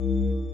you